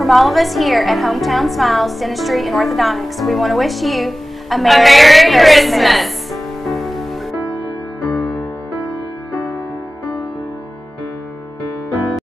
From all of us here at Hometown Smiles Dentistry and Orthodontics, we want to wish you a A Merry Christmas.